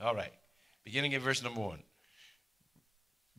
All right. Beginning at verse number one.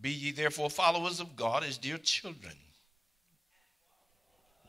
Be ye therefore followers of God as dear children.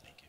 Thank you.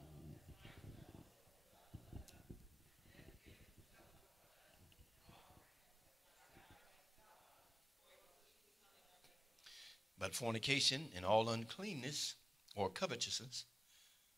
But fornication and all uncleanness or covetousness,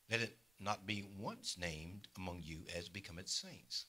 let it not be once named among you as becometh saints.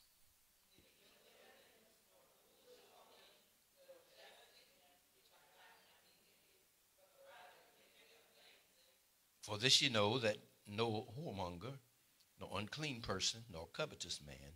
For this ye know that no whoremonger, no unclean person, nor covetous man,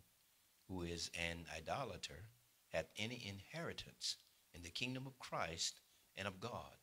who is an idolater, hath any inheritance in the kingdom of Christ and of God.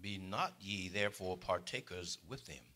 Be not ye therefore partakers with them.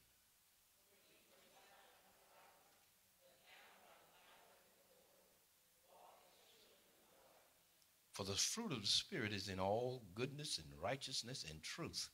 For the fruit of the Spirit is in all goodness and righteousness and truth.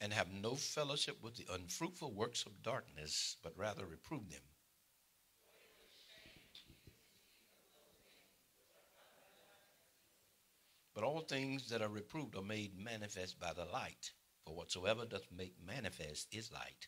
And have no fellowship with the unfruitful works of darkness, but rather reprove them. But all things that are reproved are made manifest by the light. For whatsoever doth make manifest is light.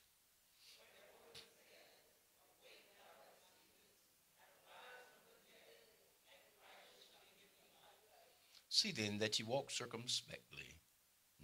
See then that ye walk circumspectly,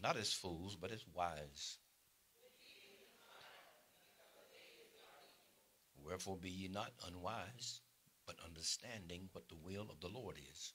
not as fools, but as wise. Wherefore be ye not unwise, but understanding what the will of the Lord is.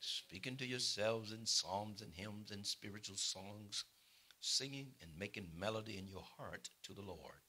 Speaking to yourselves in psalms and hymns and spiritual songs, singing and making melody in your heart to the Lord.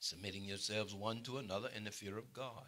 Submitting yourselves one to another in the fear of God.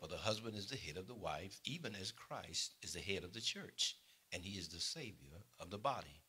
For the husband is the head of the wife, even as Christ is the head of the church, and he is the Savior of the body.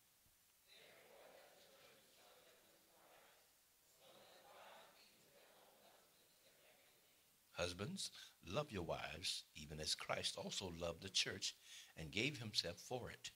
Husbands, love your wives, even as Christ also loved the church and gave himself for it.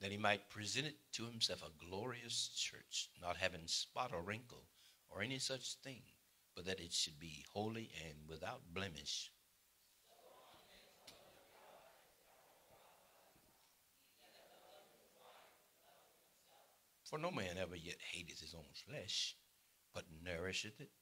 That he might present it to himself a glorious church, not having spot or wrinkle or any such thing, but that it should be holy and without blemish. For no man ever yet hateth his own flesh, but nourisheth it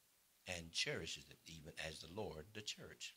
and cherisheth it, even as the Lord the church.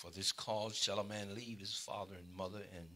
For this cause shall a man leave his father and mother and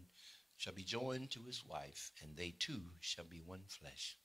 shall be joined to his wife, and they two shall be one flesh.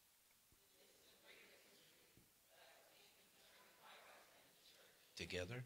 Together,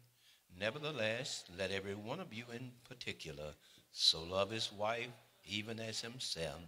nevertheless, let every one of you in particular so love his wife even as himself,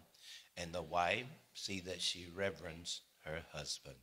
and the wife see that she reverence her husband.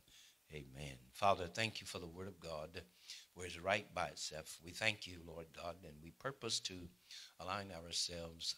Amen. Father, thank you for the word of God, where it's right by itself. We thank you, Lord God, and we purpose to align ourselves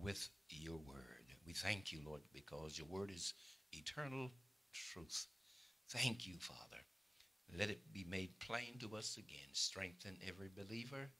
with your word. We thank you, Lord, because your word is eternal truth. Thank you, Father. Let it be made plain to us again. Strengthen every believer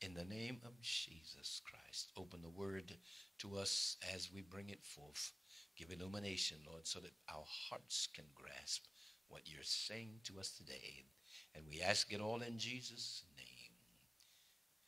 in the name of Jesus Christ. Open the word to us as we bring it forth. Give illumination, Lord, so that our hearts can grasp what you're saying to us today. And we ask it all in Jesus' name.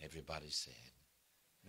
Everybody said,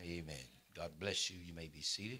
Amen. God bless you. You may be seated.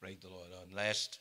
Praise the Lord. On last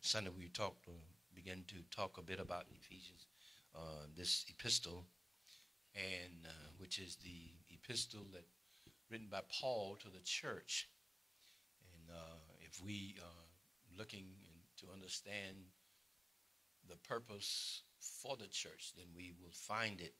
Sunday, we talked, uh, began to talk a bit about Ephesians, uh, this epistle, and uh, which is the epistle that written by Paul to the church. And uh, if we are looking to understand the purpose for the church, then we will find it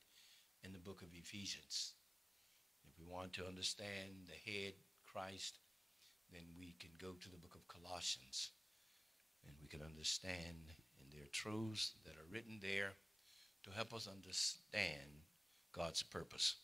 in the book of Ephesians. If we want to understand the head, Christ, then we can go to the book of Colossians. and we can understand. in their truths that are written there to help us understand God's purpose.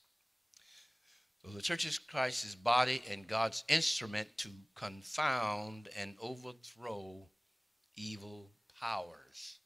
So the church is Christ's body and God's instrument to confound and overthrow evil powers.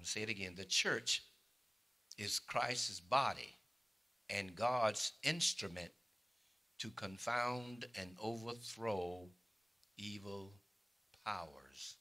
Going to say it again. The church is Christ's body and God's instrument to confound and overthrow evil powers.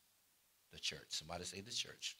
The church. Somebody say the church.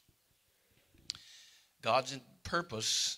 God's purpose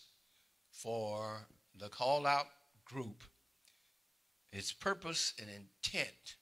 for the call out group, its purpose and intent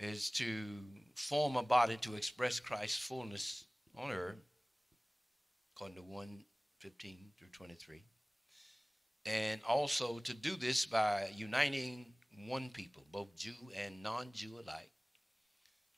is to form a body to express Christ's fullness on earth, according to 1 15 through 23. And also to do this by uniting one people, both Jew and non Jew alike,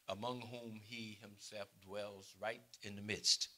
among whom he himself dwells right in the midst.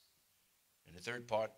And the third part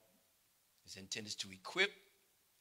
is intended to equip,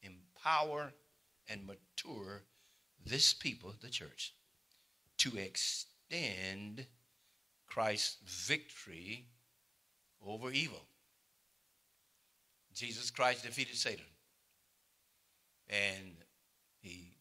empower, and mature this people, the church, to extend Christ's victory over evil. Jesus Christ defeated Satan. And he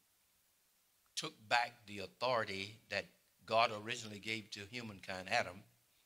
took back the authority that God originally gave to humankind, Adam,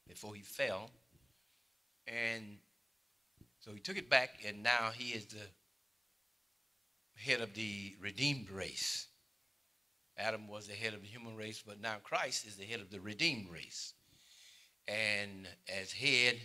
before he fell. And so he took it back, and now he is the head of the redeemed race. Adam was the head of the human race, but now Christ is the head of the redeemed race. And as head,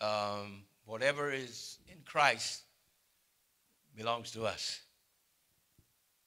um, whatever is in Christ belongs to us.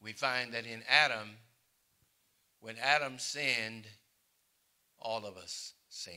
We find that in Adam, when Adam sinned, all of us sinned.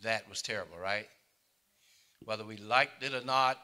That was terrible, right? Whether we liked it or not,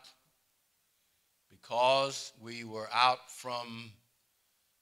because we were out from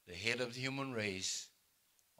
the head of the human race,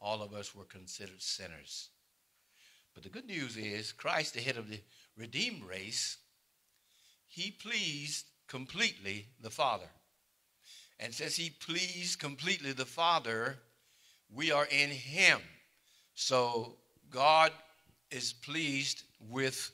all of us were considered sinners. But the good news is, Christ, the head of the redeemed race, he pleased completely the Father. And since he pleased completely the Father, we are in him. So God is pleased with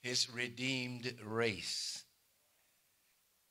his redeemed race.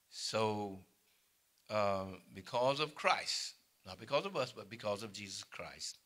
So, uh, because of Christ, not because of us, but because of Jesus Christ,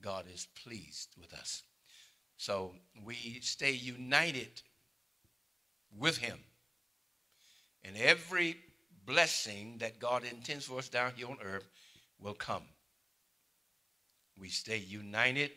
God is pleased with us. So we stay united with Him. And every blessing that God intends for us down here on earth will come. We stay united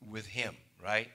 with Him, right?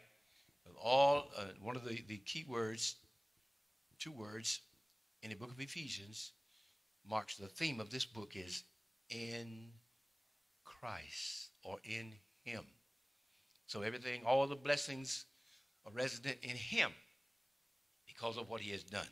All uh, one of the, the key words, two words in the book of Ephesians marks the theme of this book is in Christ or in Him. So everything, all the blessings are resident in Him because of what He has done.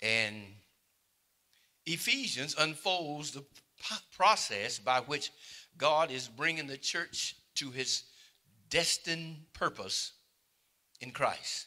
And Ephesians unfolds the process by which God is bringing the church to His destined purpose in Christ.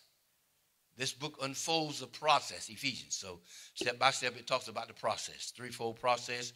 This book unfolds the process, Ephesians. So step by step, it talks about the process, threefold process.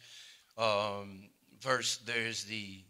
Um, verse, there's the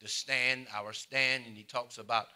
the stand, our stand, and he talks about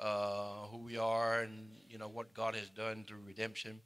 uh, who we are and you know what God has done through redemption.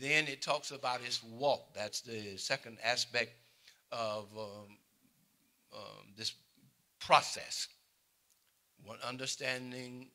Then it talks about his walk. That's the second aspect of um, um, this process. One understanding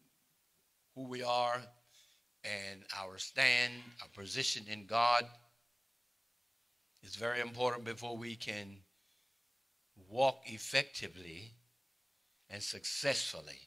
who we are, and our stand, our position in God is very important before we can walk effectively and successfully.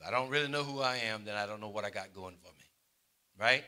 If I don't really know who I am, then I don't know what I got going for me, right?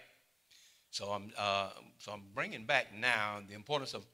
So I'm uh, so I'm bringing back now the importance of.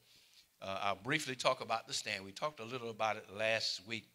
Uh, I'll briefly talk about the stand. We talked a little about it last week.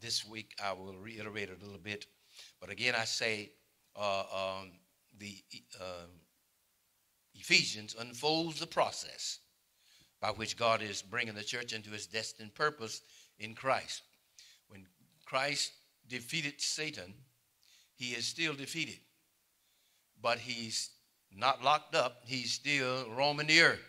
This week I will reiterate it a little bit, but again I say uh, um, the uh, Ephesians unfolds the process by which God is bringing the church into his destined purpose in Christ. Christ defeated Satan, he is still defeated, but he's not locked up, he's still roaming the earth.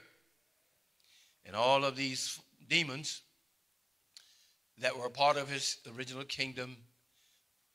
And all of these demons that were part of his original kingdom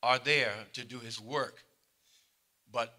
are there to do his work, but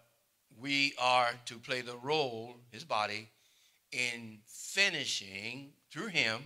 we are to play the role, his body, in finishing through him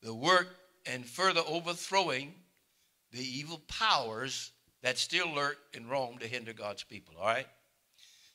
the work and further overthrowing the evil powers that still lurk in Rome to hinder God's people, all right?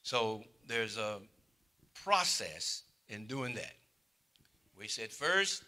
So there's a process in doing that. We said first,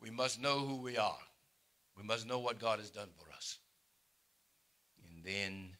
we must know who we are. We must know what God has done for us. And then,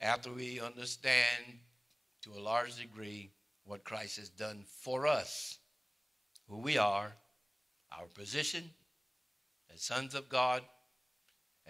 after we understand to a large degree what Christ has done for us, who we are, our position as sons of God,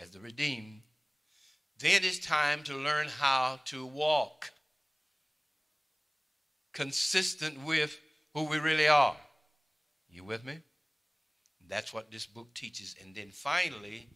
as the redeemed, then it's time to learn how to walk consistent with who we really are. You with me? That's what this book teaches. And then finally,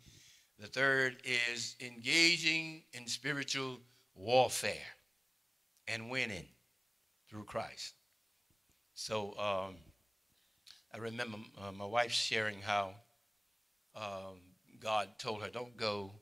the third is engaging in spiritual warfare and winning through Christ. So um, I remember uh, my wife sharing how um, God told her, Don't go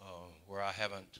uh, where I haven't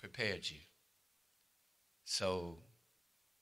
prepared you. So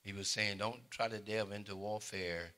he was saying, don't try to delve into warfare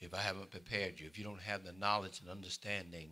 if I haven't prepared you. If you don't have the knowledge and understanding,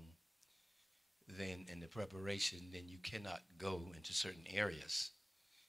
then in the preparation, then you cannot go into certain areas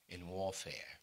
in warfare.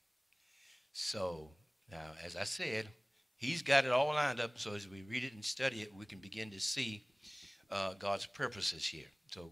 So now, as I said, he's got it all lined up. So as we read it and study it, we can begin to see uh, God's purposes here. So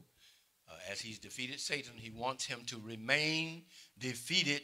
uh, as he's defeated Satan, he wants him to remain defeated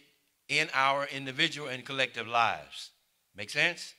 in our individual and collective lives. Make sense?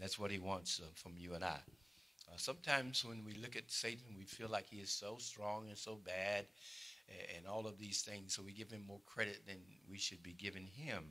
That's what he wants uh, from you and I. Uh, sometimes when we look at Satan, we feel like he is so strong and so bad and, and all of these things, so we give him more credit than we should be giving him.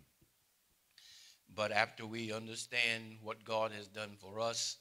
But after we understand what God has done for us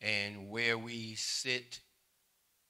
and where we sit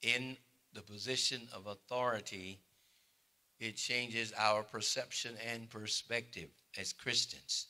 in the position of authority, it changes our perception and perspective as Christians.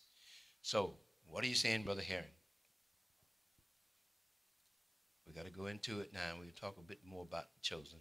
So, what are you saying, Brother Herring? We got to go into it now. and We'll talk a bit more about chosen.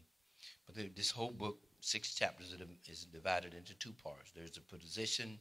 But this whole book, six chapters, is divided into two parts. There's the position,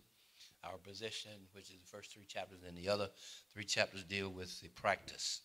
our position, which is the first three chapters, and the other three chapters deal with the practice.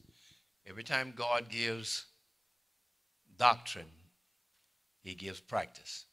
Every time God gives doctrine, he gives practice.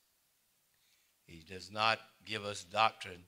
He does not give us doctrine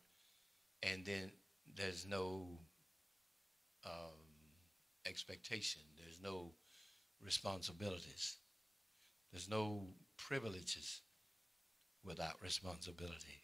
and then there's no um, expectation, there's no responsibilities, there's no privileges without responsibility.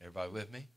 Everybody with me?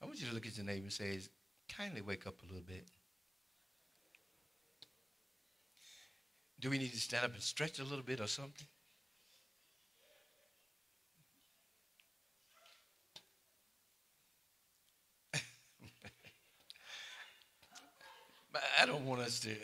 I want you to look at your neighbor and say, kindly wake up a little bit. Do we need to stand up and stretch a little bit or something? I don't want us to,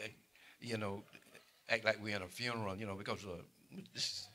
you know, act like we're in a funeral, you know, because uh, this, is,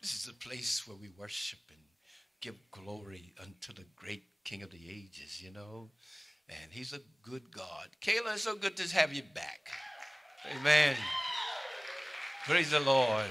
this is a place where we worship and give glory unto the great King of the ages, you know. And he's a good God. Kayla, it's so good to have you back. Amen. Praise the Lord.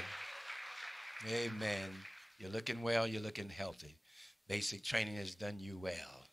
Amen. You're looking well, you're looking healthy. Basic training has done you well.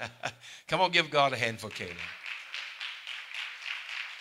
Come on, give God a hand for Kayla.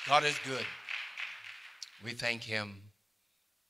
God is good. We thank Him.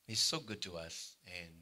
He's so good to us. And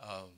um,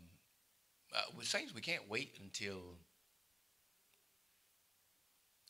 uh, with saints, we can't wait until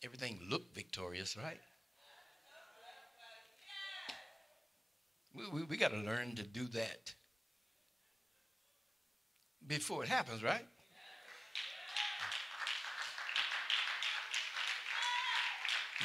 everything looked victorious, right? We, we, we got to learn to do that before it happens, right?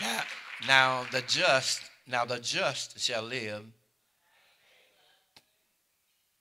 Now, now the just, now the just shall live.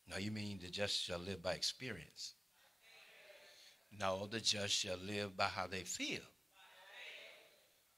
Now you mean the just shall live by experience? No, the just shall live by how they feel.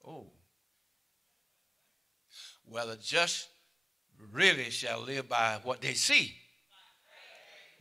Oh. Well, the just really shall live by what they see.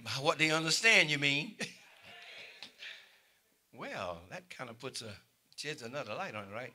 By what they understand, you mean? well, that kind of puts a sheds another light on it, right?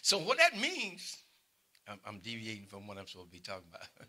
So what that means, I'm, I'm deviating from what I'm supposed to be talking about.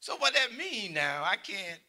so what that mean now? I can't.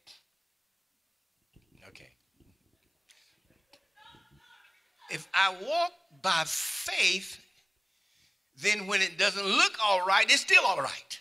Okay. If I walk by faith, then when it doesn't look all right, it's still all right.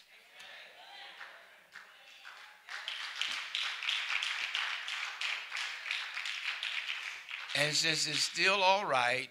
And since it's still all right,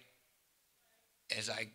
as I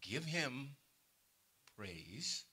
give him praise,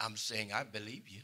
I'm saying, I believe you.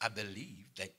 I believe that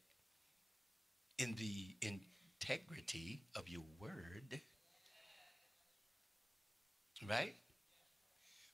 in the integrity of your word, right?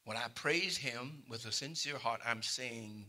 When I praise him with a sincere heart, I'm saying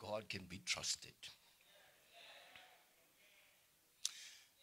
God can be trusted.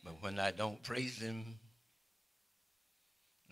But when I don't praise him,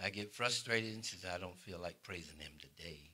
I get frustrated and says I don't feel like praising him today.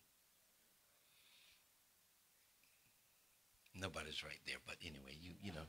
Nobody's right there, but anyway, you you know,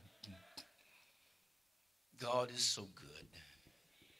God is so good.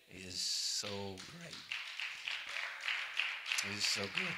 He is so great. He is so good.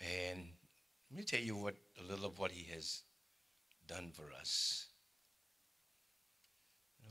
And let me tell you what a little of what he has done for us.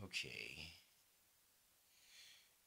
Okay.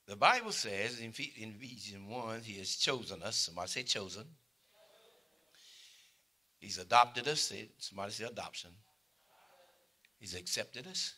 The Bible says in Ephesians 1, He has chosen us. Somebody say chosen. He's adopted us. Somebody say adoption. He's accepted us.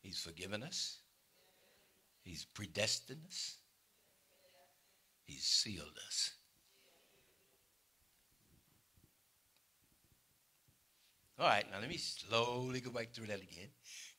He's forgiven us. He's predestined us. He's sealed us. All right, now let me slowly go back through that again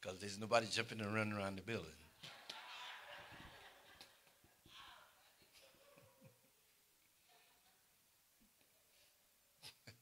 because there's nobody jumping and running around the building.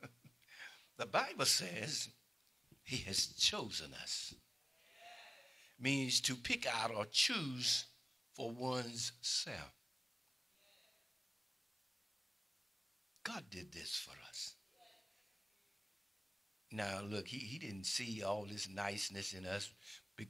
the Bible says he has chosen us. Means to pick out or choose for one's self. God did this for us. Now, look, he, he didn't see all this niceness in us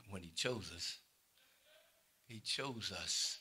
when he chose us. He chose us.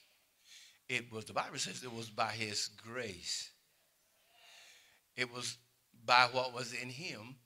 It was, the Bible says it was by his grace. It was by what was in him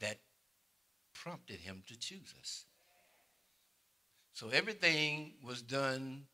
that prompted him to choose us. So everything was done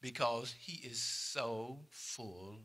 because he is so full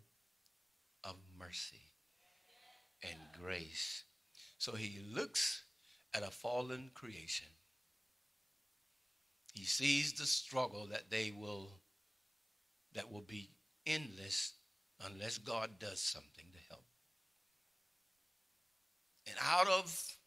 of mercy and grace. So he looks at a fallen creation. He sees the struggle that they will that will be endless unless God does something to help. And out of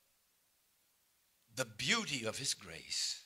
the beauty of his grace,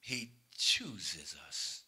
he chooses us.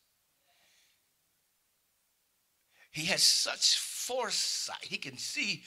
He has such foresight. He can see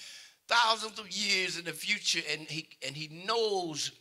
thousands of years in the future and he, and he knows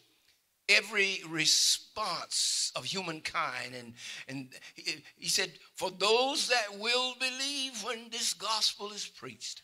every response of humankind. And, and he, he said, For those that will believe when this gospel is preached,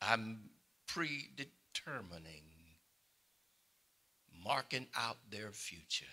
I'm predetermining, marking out their future.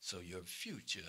So your future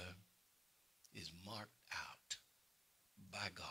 is marked out by God.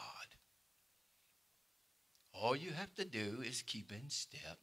All you have to do is keep in step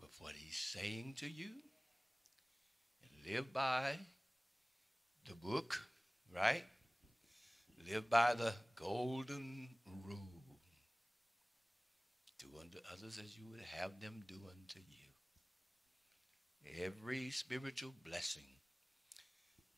with what he's saying to you and live by the book, right? Live by the golden rule. Unto others as you would have them do unto you. Every spiritual blessing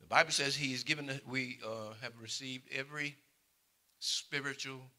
the Bible says He has given, we uh, have received every spiritual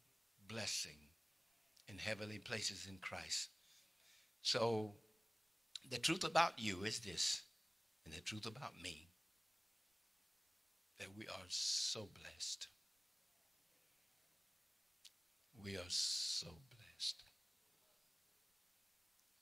blessing in heavenly places in Christ. So, the truth about you is this, and the truth about me, that we are so blessed. We are so.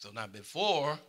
So now, before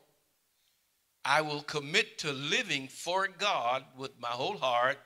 I will commit to living for God with my whole heart.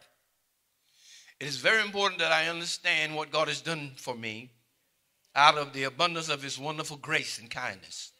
It is very important that I understand what God has done for me out of the abundance of his wonderful grace and kindness.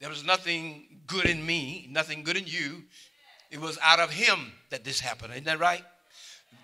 There was nothing good in me, nothing good in you. It was out of him that this happened. Isn't that right?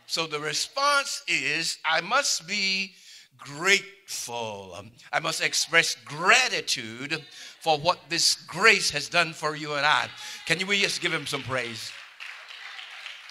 So the response is I must be grateful. I must express gratitude for what this grace has done for you and I. Can you just give him some praise?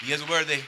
He is worthy.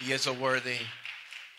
He is a worthy.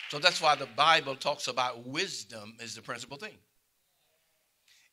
So that's why the Bible talks about wisdom is the principal thing.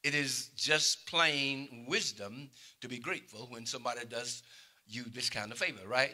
It is just plain wisdom to be grateful when somebody does you this kind of favor, right?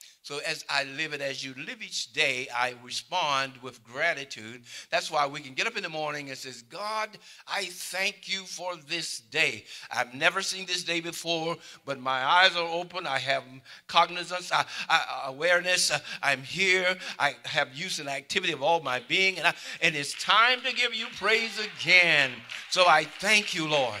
So as I live it, as you live each day, I respond with gratitude. That's why we can get up in the morning and says, God, I thank you for this day. I've never seen this day before, but my eyes are open. I have cognizance, I, I, awareness. I'm here. I have use and activity of all my being, and, I, and it's time to give you praise again. So I thank you, Lord.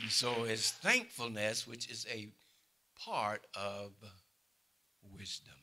And so it's thankfulness, which is a part of wisdom.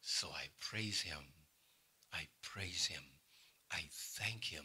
So I praise him. I praise him. I thank him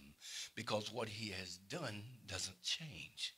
because what he has done doesn't change.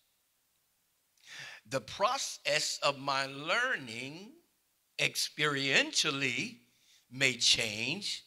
The process of my learning experientially may change.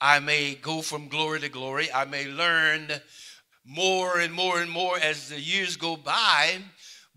I may go from glory to glory. I may learn more and more and more as the years go by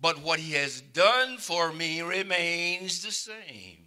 but what he has done for me remains the same.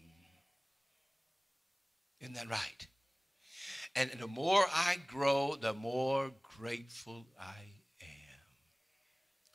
Isn't that right? And the more I grow, the more grateful I am.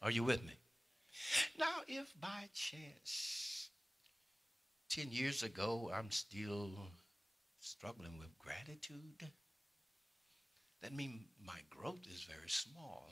Are you with me? Now, if by chance, 10 years ago, I'm still struggling with gratitude, that means my growth is very small.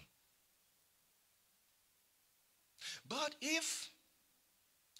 But if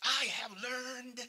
I have learned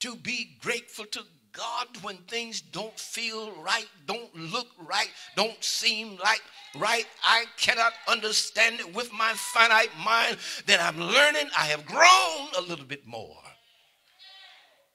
to be grateful to God when things don't feel right, don't look right, don't seem like right, I cannot understand it with my finite mind, then I'm learning, I have grown a little bit more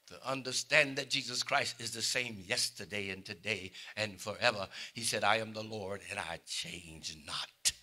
to understand that Jesus Christ is the same yesterday and today and forever. He said, I am the Lord and I change not.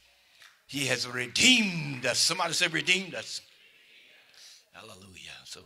He has redeemed us. Somebody said, redeemed us. Hallelujah. So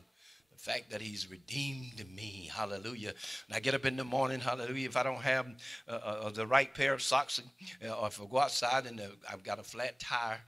the fact that he's redeemed me, hallelujah. And I get up in the morning, hallelujah. If I don't have uh, uh, the right pair of socks, uh, or if I go outside and uh, I've got a flat tire,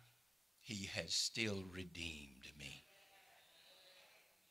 he has still redeemed me.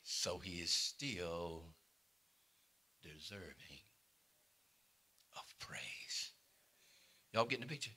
So he is still deserving of praise. Y'all getting the picture?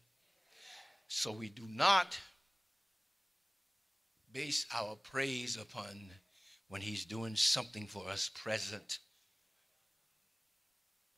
So we do not base our praise upon when he's doing something for us present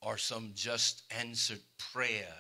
or some just answered prayer.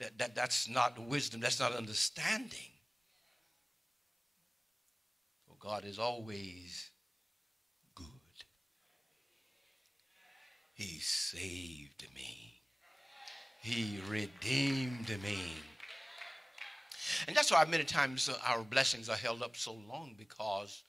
That, that, that's not wisdom, that's not understanding. For God is always good. He saved me. He redeemed me. And that's why many times our blessings are held up so long because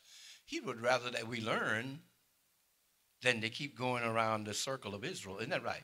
he would rather that we learn than to keep going around the circle of Israel. Isn't that right?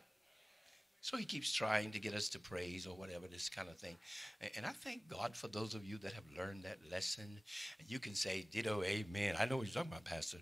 So he keeps trying to get us to praise or whatever, this kind of thing. And I thank God for those of you that have learned that lesson. And you can say, ditto, amen. I know what you're talking about, Pastor.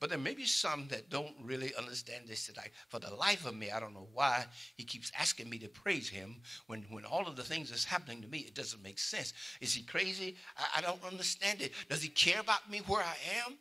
But there may be some that don't really understand this today. For the life of me, I don't know why he keeps asking me to praise him when, when all of the things that's happening to me, it doesn't make sense. Is he crazy? I, I don't understand it. Does he care about me where I am?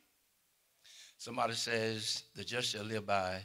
Somebody says, the just shall live by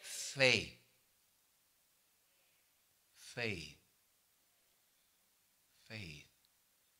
faith. Faith. Faith.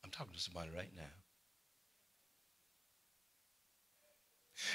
I'm talking to somebody right now.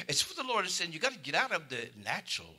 It's what the Lord is saying. You got to get out of the natural.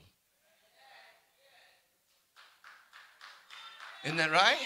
Isn't that right?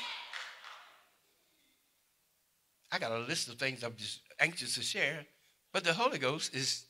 I got a list of things I'm just anxious to share, but the Holy Ghost is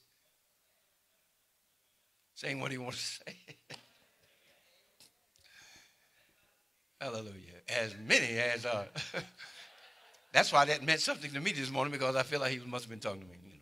saying what he wants to say. Hallelujah. As many as are. That's why that meant something to me this morning because I feel like he must have been talking to me.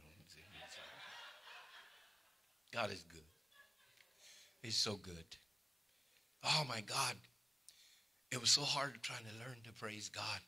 God is good. He's so good. Oh my God. It was so hard trying to learn to praise God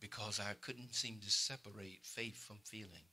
because I couldn't seem to separate faith from feeling.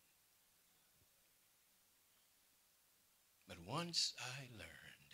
But once I learned,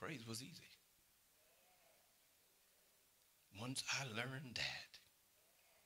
praise was easy. Once I learned that,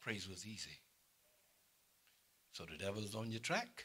praise was easy. So the devil's on your track.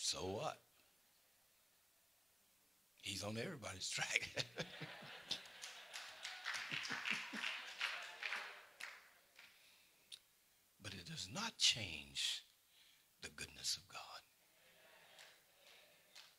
So what? He's on everybody's track. but it does not change the goodness of God.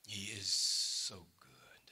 He is so good.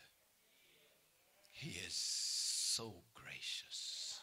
He is so gracious.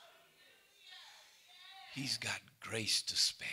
He's got grace to spare.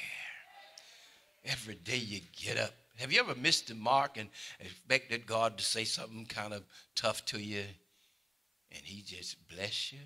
Every day you get up. Have you ever missed the mark and expected God to say something kind of tough to you and he just bless you?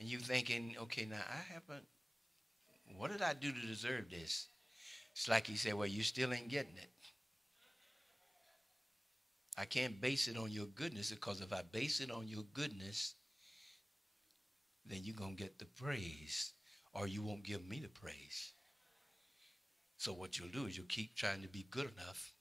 And you thinking, okay, now I haven't, what did I do to deserve this? It's like he said, well, you still ain't getting it. I can't base it on your goodness because if I base it on your goodness, then you're going to get the praise or you won't give me the praise. So what you'll do is you'll keep trying to be good enough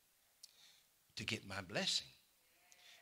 to get my blessing.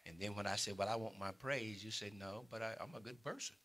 And then when I say, well, I want my praise, you say, no, but I, I'm a good person.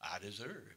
I deserve.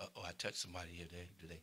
oh, I touched somebody here today. today.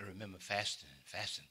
I remember fasting fasting.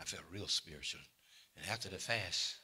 I felt real spiritual. And after the fast,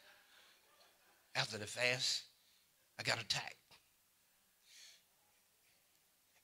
after the fast, I got attacked.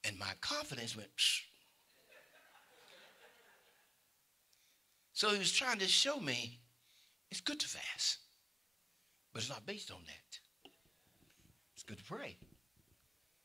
And my confidence went. Psh. So he was trying to show me it's good to fast, but it's not based on that. It's good to pray,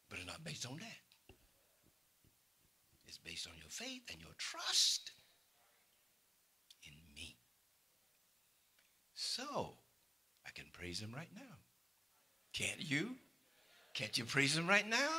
but it's not based on that. It's based on your faith and your trust in me. So, can praise him right now. Can't you? Can't you praise him right now?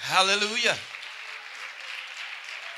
Hallelujah.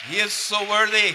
He is so worthy.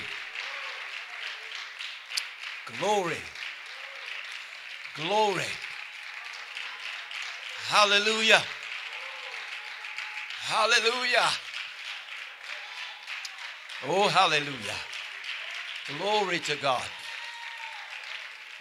Glory. Glory. Hallelujah. Hallelujah. Oh, hallelujah. Glory to God.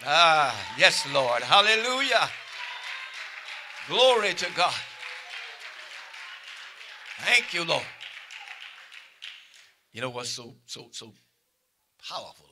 Ah, yes, Lord. Hallelujah. Glory to God. Thank you, Lord. You know what's so so so powerful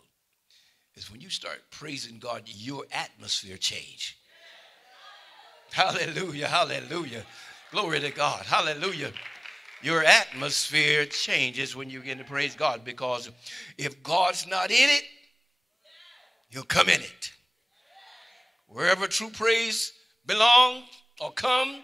is when you start praising God, your atmosphere change. Hallelujah, hallelujah. Glory to God. Hallelujah. Your atmosphere changes when you begin to praise God because if God's not in it, you'll come in it. Wherever true praise belongs or come,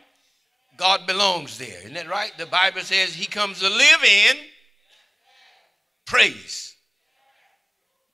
God belongs there. Isn't that right? The Bible says He comes to live in praise.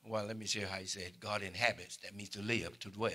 Well, let me see how He said God inhabits. That means to live, to dwell.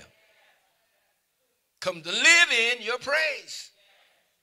Come to live in your praise.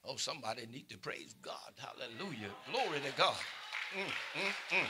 Oh, somebody need to praise God. Hallelujah. Glory to God. Mm, mm, mm.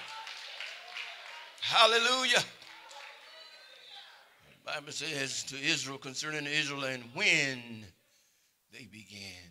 Hallelujah. Bible says to Israel concerning Israel, and when they began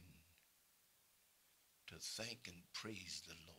to thank and praise the Lord,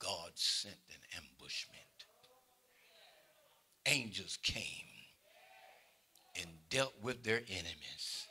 God sent an ambushment. Angels came and dealt with their enemies.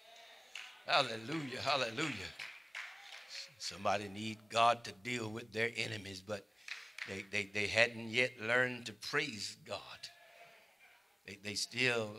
Hallelujah, hallelujah. Somebody need God to deal with their enemies, but they, they, they hadn't yet learned to praise God. They, they still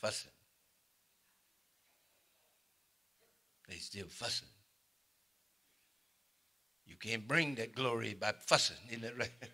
fussing. They still fussing. You can't bring that glory by fussing, isn't it right?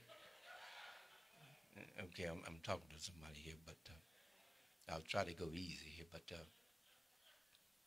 okay, I'm, I'm, talking to somebody here, but uh, I'll try to go easy here. But uh,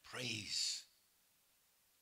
praise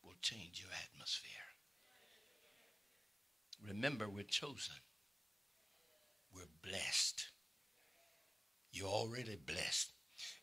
will change your atmosphere. Remember, we're chosen. We're blessed. You're already blessed.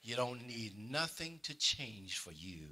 You don't need nothing to change for you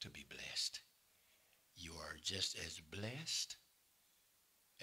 to be blessed. you are just as blessed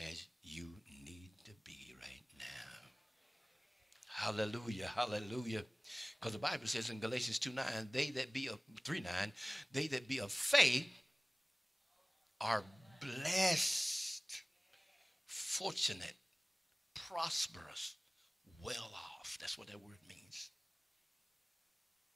as you need to be right now. Hallelujah, hallelujah. Because the Bible says in Galatians 2 9, they that be of 3 9, they that be of faith are blessed, fortunate, prosperous, well off. That's what that word means.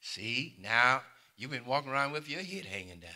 See, now you've been walking around with your head hanging down.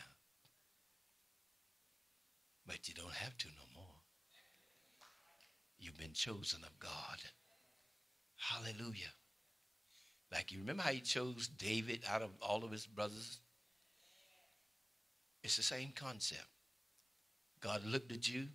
But you don't have to no more. You've been chosen of God. Hallelujah. Like you remember how he chose David out of all of his brothers? It's the same concept. God looked at you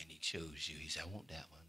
and he chose you. He said, I want that one.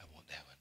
I want that one.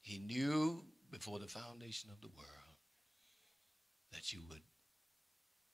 He knew before the foundation of the world that you would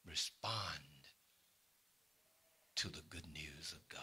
respond to the good news of God.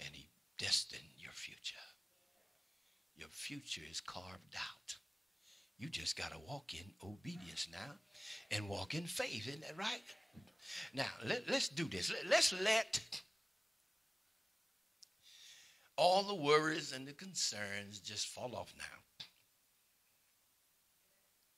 And he destined your future. Your future is carved out. You just got to walk in obedience now and walk in faith. Isn't that right? Now, let, us do this. Let, let's let all the worries and the concerns just fall off now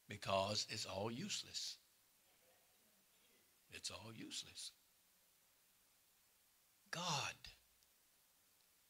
because it's all useless. It's all useless. God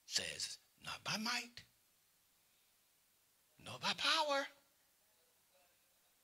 says, not by might, not by power,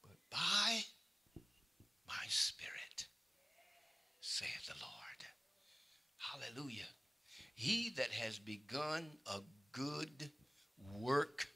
but by my spirit, saith the Lord. Hallelujah. He that has begun a good work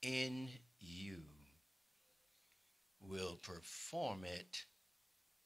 in you will perform it,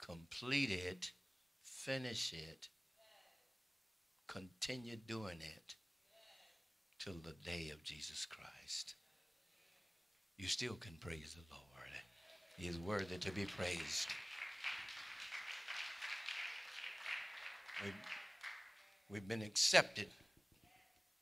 complete it, finish it, continue doing it till the day of Jesus Christ. You still can praise the Lord. He is worthy to be praised. We've, we've been accepted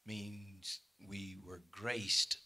means we were graced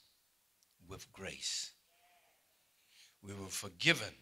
with grace. We were forgiven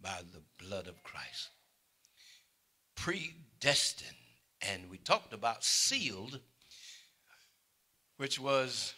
by the blood of Christ. Predestined. And we talked about sealed, which was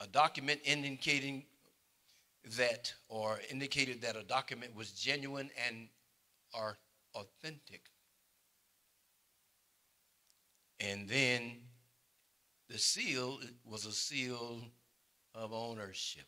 a document indicating that or indicated that a document was genuine and are authentic. And then the seal was a seal of ownership.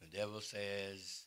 The devil says,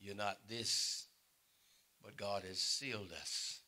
You're not this, but God has sealed us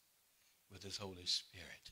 with His Holy Spirit.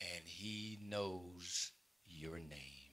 And He knows your name.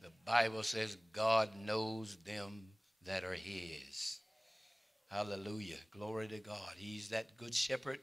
The Bible says God knows them that are his. Hallelujah. Glory to God. He's that good shepherd,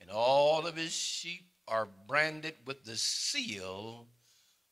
and all of his sheep are branded with the seal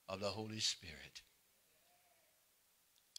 of the Holy Spirit.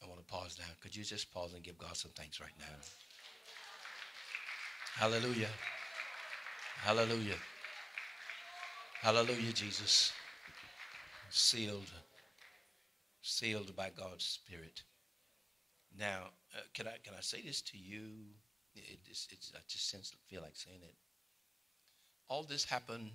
I want to pause now. Could you just pause and give God some thanks right now? Hallelujah. Hallelujah. Hallelujah, Jesus. Sealed sealed by God's Spirit. Now, uh, can I can I say this to you? It, it's, it's, I just sense feel like saying it. All this happened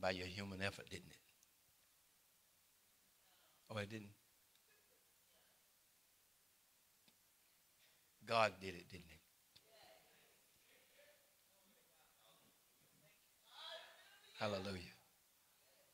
by your human effort, didn't it? Oh, it didn't. God did it, didn't he? Hallelujah.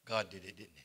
God did it, didn't he?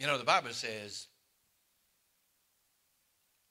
You know, the Bible says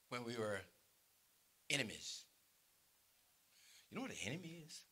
when we were enemies. You know what an enemy is?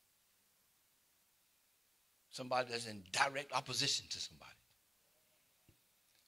Somebody that's in direct opposition to somebody.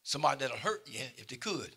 Somebody that'll hurt you if they could.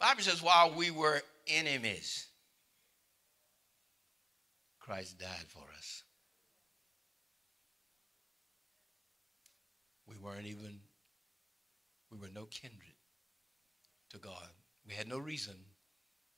Bible says while we were enemies, Christ died for us. We weren't even, we were no kindred to God. We had no reason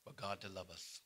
for God to love us.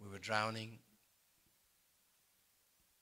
We were drowning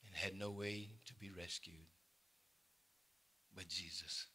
and had no way to be rescued. But Jesus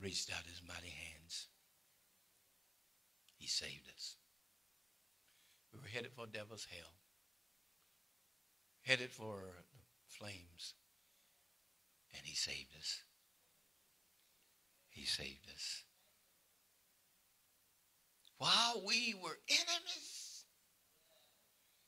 reached out his mighty hands. He saved us. We were headed for devil's hell, headed for flames, and he saved us. He saved us. While we were enemies,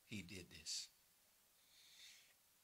he did this.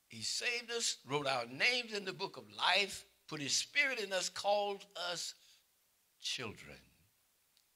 He saved us, wrote our names in the book of life, put his spirit in us, called us children,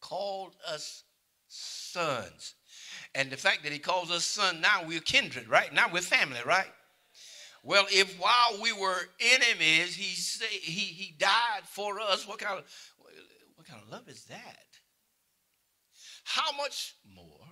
called us sons. And the fact that he calls us son, now we're kindred, right? Now we're family, right? Well, if while we were enemies, he say, he he died for us, what kind of what kind of love is that? How much more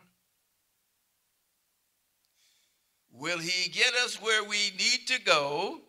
will he get us where we need to go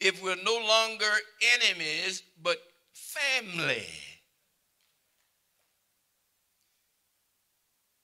if we're no longer enemies but family?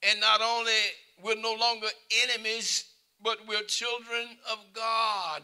And not only we're no longer enemies, but we're children of God.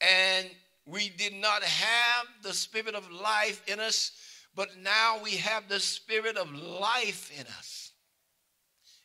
And we did not have the spirit of life in us, but now we have the spirit of life in us,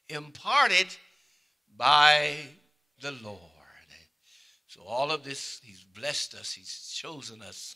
imparted by the Lord. So, all of this, He's blessed us, He's chosen us,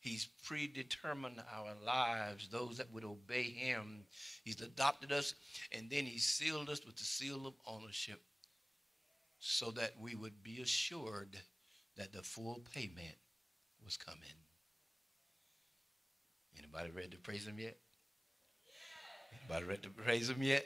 He's predetermined our lives, those that would obey Him. He's adopted us, and then He sealed us with the seal of ownership so that we would be assured that the full payment was coming. Anybody ready to praise Him yet? Anybody ready to praise Him yet?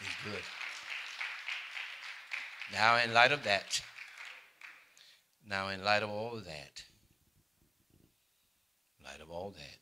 He's good. Now, in light of that, now, in light of all of that, light of all that,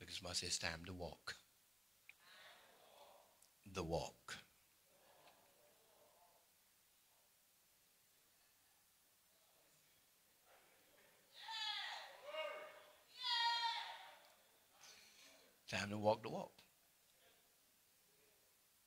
look at somebody it's time to walk. The walk. Time to walk the walk.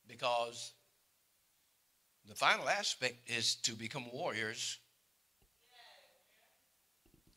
Because the final aspect is to become warriors,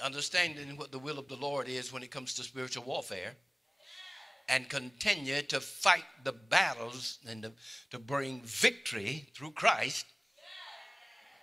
understanding what the will of the Lord is when it comes to spiritual warfare, and continue to fight the battles and to, to bring victory through Christ.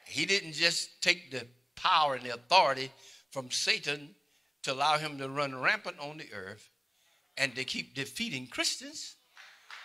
He didn't just take the power and the authority from Satan to allow him to run rampant on the earth and to keep defeating Christians.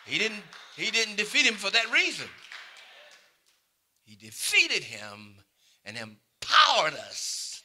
He didn't, he didn't defeat him for that reason. He defeated him and empowered us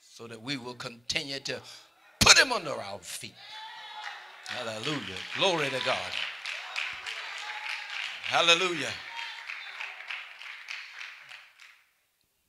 so that we will continue to put him under our feet. Hallelujah. Glory to God. Hallelujah.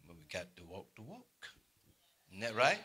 But we got to walk the walk. Isn't that right?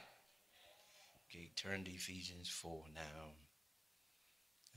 Okay, turn to Ephesians 4 now.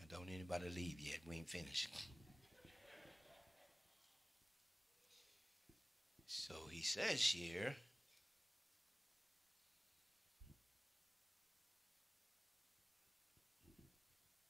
Don't anybody leave yet. We ain't finished. So he says here,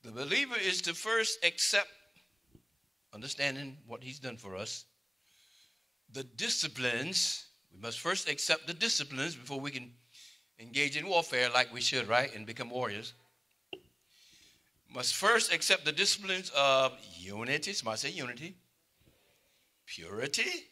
the believer is to first accept, understanding what he's done for us, the disciplines. We must first accept the disciplines before we can engage in warfare like we should, right? And become warriors. Must first accept the disciplines of unity. Somebody say unity. Purity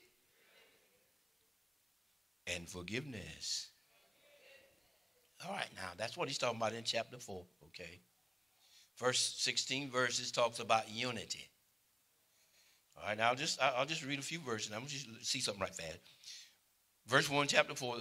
and forgiveness. All right, now that's what he's talking about in chapter 4, okay? Verse 16 verses talks about unity. All right, now I'll just I'll just read a few verses. I'm just see something right fast. Verse 1, chapter 4.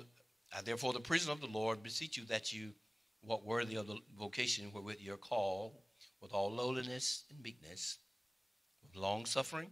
Therefore, the prisoner of the Lord, beseech you that you walk worthy of the vocation wherewith you're called, with all lowliness and meekness, with long suffering,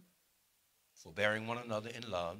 forbearing one another in love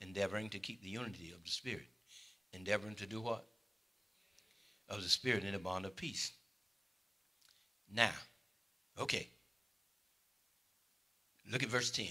endeavoring to keep the unity of the Spirit. Endeavoring to do what? Of the Spirit in the bond of peace. Now, okay. Look at verse 10.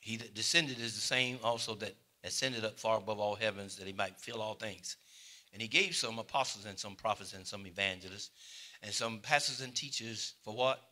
He that descended is the same also that ascended up far above all heavens that he might fill all things. And he gave some apostles and some prophets and some evangelists and some pastors and teachers for what?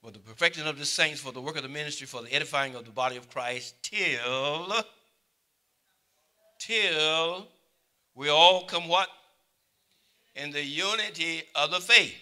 For the perfecting of the saints, for the work of the ministry, for the edifying of the body of Christ, till, till we all come what? In the unity of the faith.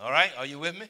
All right, are you with me?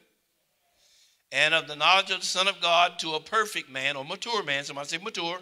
And of the knowledge of the Son of God to a perfect man or mature man. Somebody say mature.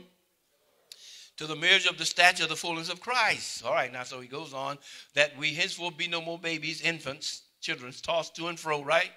To the marriage of the stature of the fullness of Christ. All right, now so he goes on that we henceforth be no more babies, infants, children, tossed to and fro, right?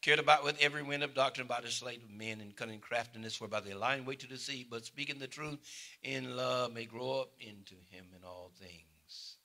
Cared about with every wind of doctrine by the sleight of men and cunning craftiness, whereby they lie in wait to deceive, but speaking the truth in love may grow up into him in all things.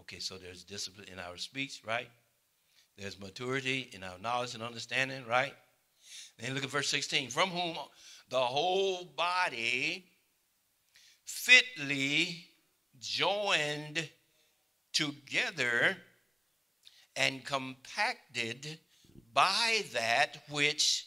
Okay, so there's discipline in our speech, right? There's maturity in our knowledge and understanding, right? Then look at verse 16. From whom the whole body fitly joined together and compacted by that which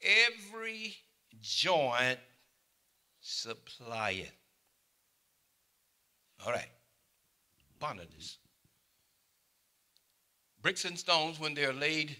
every joint supplieth. All right. Ponder this. Bricks and stones, when they're laid,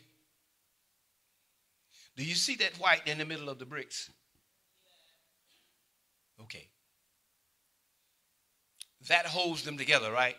do you see that white in the middle of the bricks? Okay. That holds them together, right?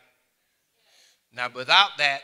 Now, without that,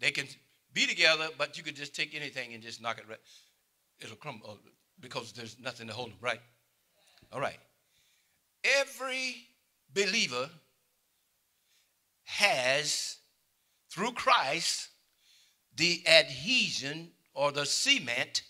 they can be together, but you could just take anything and just knock it right. It'll crumble uh, because there's nothing to hold them, right? All right. Every believer has, through Christ, the adhesion or the cement,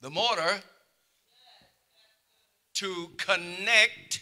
the mortar, to connect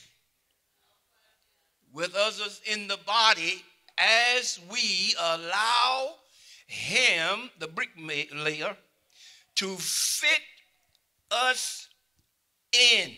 others in the body as we allow him, the bricklayer, to fit us in.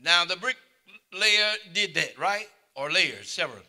Now, the bricklayer did that, right? Or layers, several.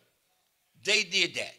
They did that.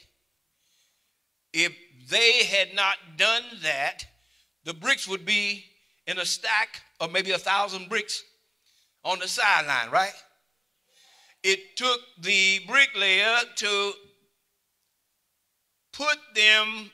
If they had not done that, the bricks would be in a stack of maybe a thousand bricks on the sideline, right? It took the bricklayer to put them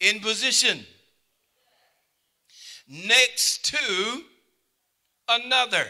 in position next to another.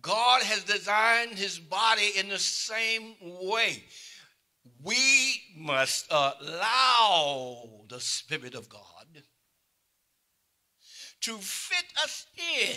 God has designed his body in the same way. We must allow the Spirit of God to fit us in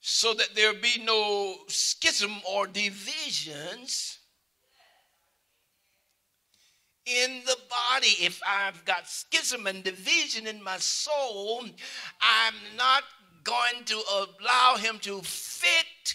so that there be no schism or divisions in the body. If I've got schism and division in my soul, I'm not going to allow him to fit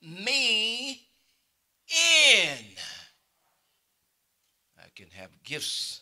me in. I can have gifts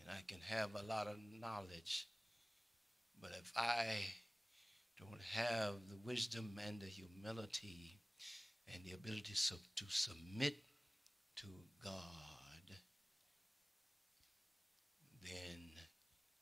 and I can have a lot of knowledge, but if I don't have the wisdom and the humility and the ability to submit to God, then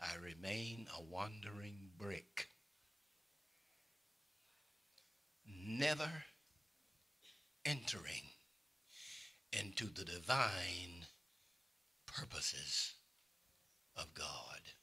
I remain a wandering brick. Never entering into the divine purposes of God.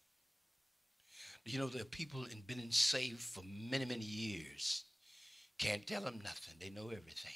You know, there are people in been saved for many, many years. Can't tell them nothing. They know everything.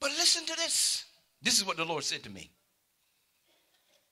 But listen to this. This is what the Lord said to me.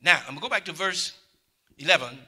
Now, I'm going to go back to verse 11,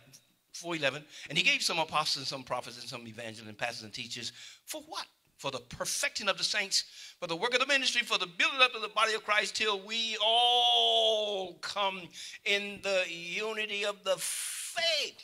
411. And he gave some apostles and some prophets and some evangelists and pastors and teachers for what? For the perfecting of the saints, for the work of the ministry, for the building up of the body of Christ, till we all come in the unity of the faith.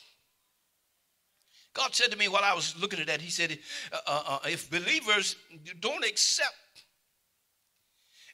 God said to me while I was looking at that, He said, uh, uh, uh if believers don't accept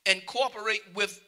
and cooperate with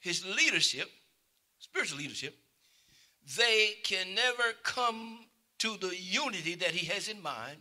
his leadership, spiritual leadership, they can never come to the unity that he has in mind,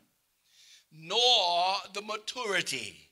nor the maturity,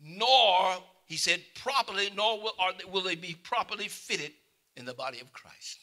nor, he said, properly, nor will, are will they be properly fitted in the body of Christ.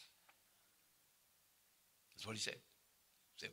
That's what he said. He said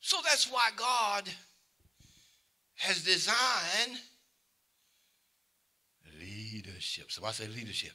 so that's why God has designed leadership. So I say leadership.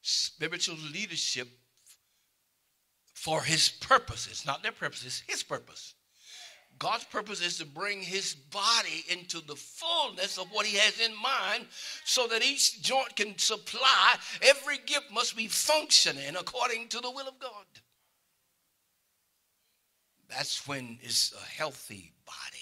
Spiritual leadership for his purposes, not their purposes, his purpose. God's purpose is to bring his body into the fullness of what he has in mind so that each joint can supply. Every gift must be functioning according to the will of God. That's when it's a healthy body.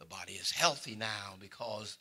The body is healthy now because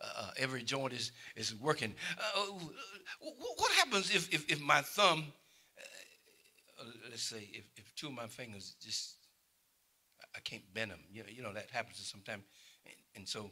uh, every joint is, is working. Uh, what happens if, if, if my thumb, uh, Uh, let's say, if, if two of my fingers just I can't bend them. You know, you know that happens sometimes. And, and so,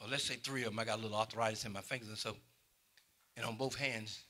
well, let's say three of them. I got a little arthritis in my fingers, and so, and on both hands,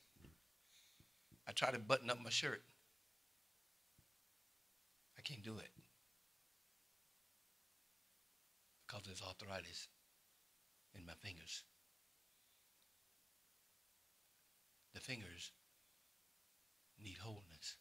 I try to button up my shirt. I can't do it because there's arthritis in my fingers. The fingers need wholeness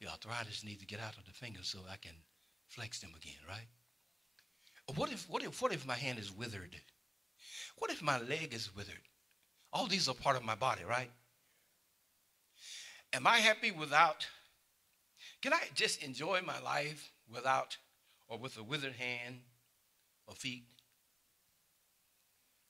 the arthritis needs to get out of the fingers so I can flex them again, right? What if, what if, what if my hand is withered? What if my leg is withered? All these are part of my body, right? Am I happy without? Can I just enjoy my life without or with a withered hand or feet?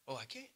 Oh, I can't.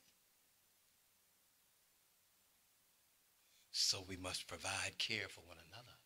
So we must provide care for one another.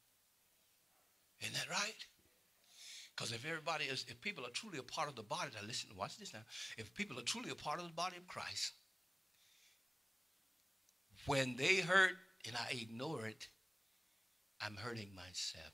Isn't that right? Because if everybody is, if people are truly a part of the body, now listen, watch this now. If people are truly a part of the body of Christ, when they hurt and I ignore it, I'm hurting myself.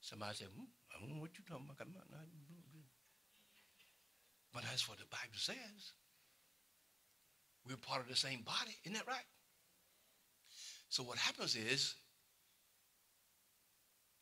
Somebody said, hmm, I don't know what you're talking about. But that's what the Bible says. We're part of the same body. Isn't that right? So what happens is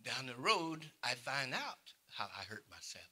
down the road, I find out how I hurt myself.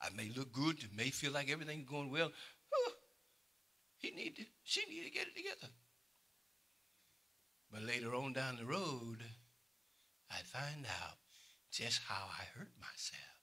I may look good, may feel like everything's going well. Oh, he need to, she need to get it together. But later on down the road, I find out just how I hurt myself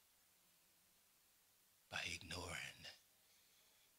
by ignoring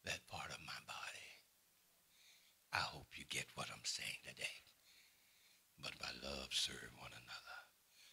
that part of my body. I hope you get what I'm saying today but by love serve one another.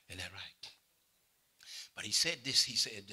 Isn't that right? But he said this, he said,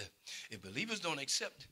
if believers don't accept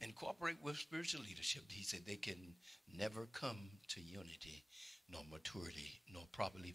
and cooperate with spiritual leadership, he said they can never come to unity nor maturity nor properly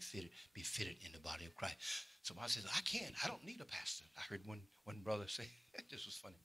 be fitted in the body of Christ. Somebody says, I can't. I don't need a pastor. I heard one, one brother say, this was funny.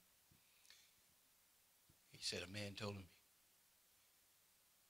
He said a man told him,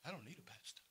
I don't need a pastor.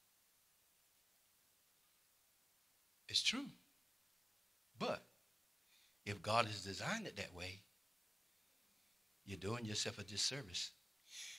It's true. But if God has designed it that way, you're doing yourself a disservice.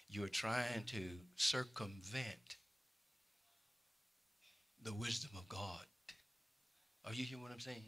You're trying to circumvent the wisdom of God. Are you hearing what I'm saying?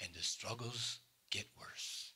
And the struggles get worse.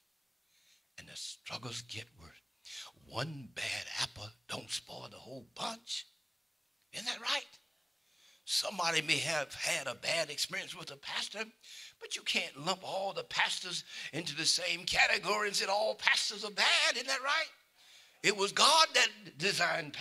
And the struggles get worse. One bad apple don't spoil the whole bunch. Isn't that right? Somebody may have had a bad experience with a pastor, but you can't lump all the pastors into the same category and say all pastors are bad. Isn't that right? It was God that designed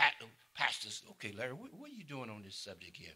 pastors. Okay, Larry, what, what are you doing on this subject here?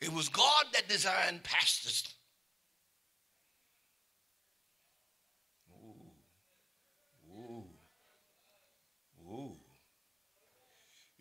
It was God that designed pastors.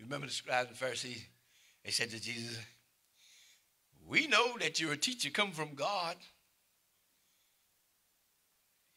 Remember the scribes and Pharisees? They said to Jesus, We know that you're a teacher come from God.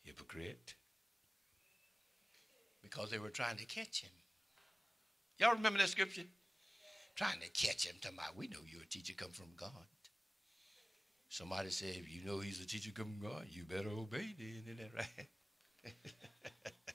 Hypocrite. Because they were trying to catch him. Y'all remember that scripture? Trying to catch him. Talking about, we know you're a teacher come from God. Somebody said, if you know he's a teacher come from God, you better obey then. Isn't that right?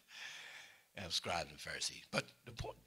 and scribes and Pharisees. But the point,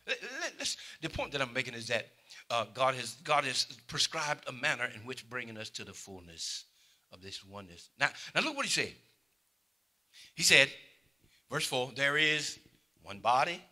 the point that I'm making is that uh, God has God has prescribed a manner in which bringing us to the fullness of this oneness. Now, now look what he said. He said, verse 4 there is one body,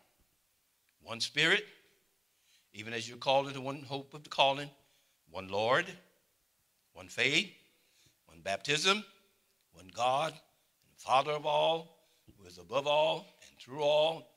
one spirit, even as you're called into one hope of the calling, one Lord, one faith, one baptism, one God, and Father of all, who is above all and through all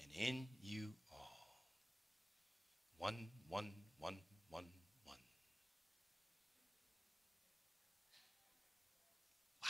and in you all. One, one, one, one, one. Wow.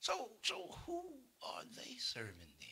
So, so who are they serving then?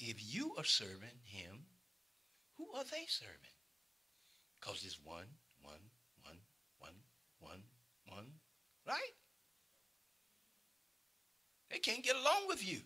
If you are serving him, who are they serving? Because it's one, one, one, one, one, one, right? They can't get along with you.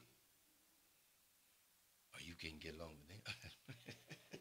Or you can't get along with them.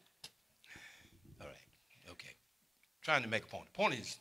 All right. Okay. Trying to make a point. The point is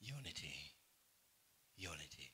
unity. Unity.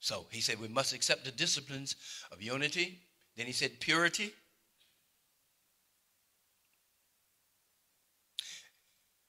So he said we must accept the disciplines of unity. Then he said purity.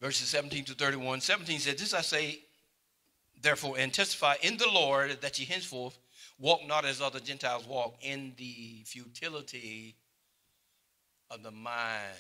Verses 17 to 31. 17 said, This I say, therefore, testify in the Lord that ye henceforth walk not as other Gentiles walk in the futility of the mind.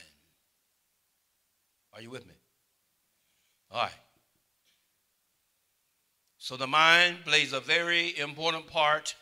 Are you with me? All right. So the mind plays a very important part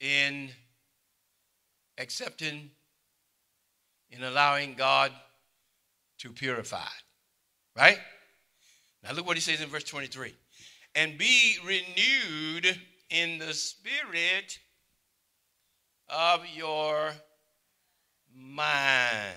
in accepting, in allowing God to purify. Right? Now look what he says in verse 23. And be renewed in the spirit of your mind.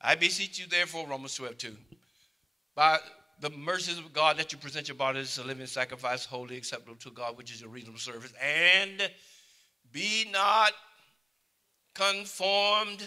I beseech you, therefore, Romans 12, 2, by the mercies of God, that you present your bodies as a living sacrifice, holy, acceptable to God, which is your reasonable service, and be not conformed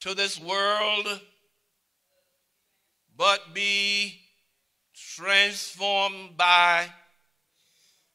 to this world, but be transformed by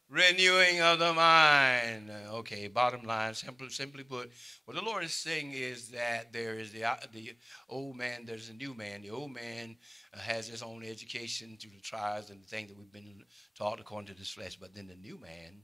renewing of the mind. Okay, bottom line, simply, simply put, what the Lord is saying is that there is the, the old man, there's a new man. The old man uh, has his own education through the trials and the things that we've been taught according to this flesh, but then the new man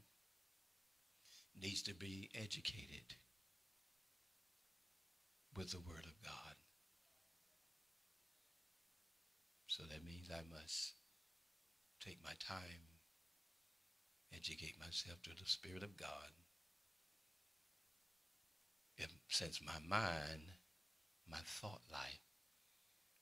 needs to be educated with the Word of God. So that means I must take my time educate myself to the Spirit of God. If, since my mind, my thought life,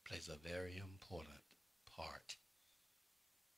plays a very important part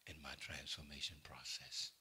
in my transformation process.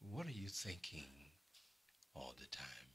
What are you thinking all the time?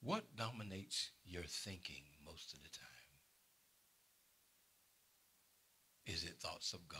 What dominates your thinking most of the time? Is it thoughts of God?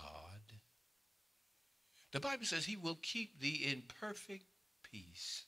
The Bible says he will keep thee in perfect peace,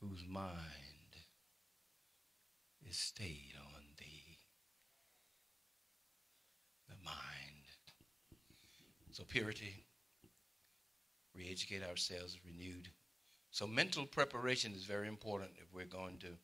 whose mind is stayed on thee. The mind. So purity, re-educate ourselves, renewed. So mental preparation is very important if we're going to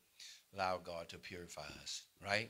allow God to purify us, right?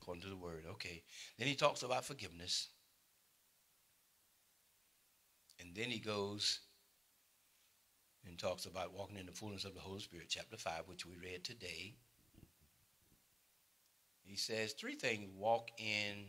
According to the word. Okay. Then he talks about forgiveness. And then he goes and talks about walking in the fullness of the Holy Spirit, chapter 5, which we read today. He says three things walk in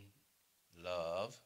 love,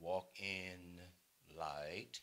walk in light,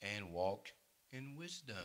and walk in wisdom.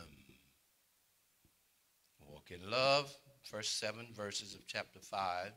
Walk in love, first seven verses of chapter 5.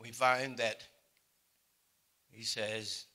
We find that he says,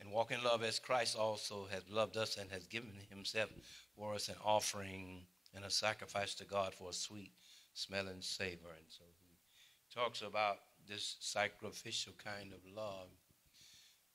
and walk in love as Christ also has loved us and has given himself for us an offering and a sacrifice to God for a sweet smelling savor. And so he talks about this sacrificial kind of love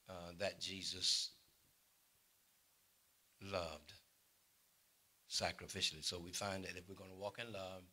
uh, that Jesus loved sacrificially. So we find that if we're going to walk in love,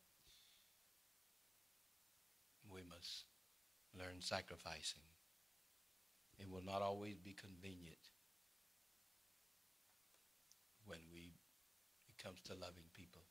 we must learn sacrificing. It will not always be convenient when we it comes to loving people.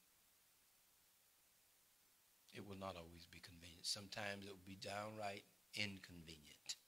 it will not always be convenient. Sometimes it will be downright inconvenient.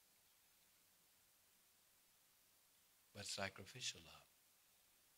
But sacrificial love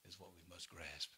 is what we must grasp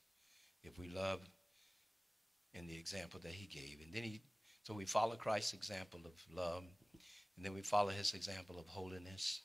if we love in the example that he gave. And then he, so we follow Christ's example of love, and then we follow his example of holiness.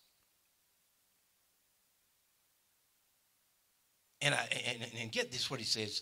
And, I, and, and get this what he says,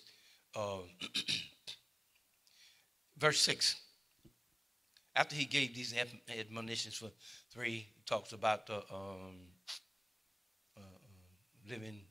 uh, verse 6. After he gave these admonitions for three, he talks about the um, uh, uh, living,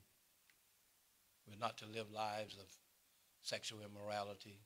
not to live lives of sexual immorality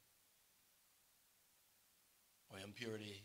or impurity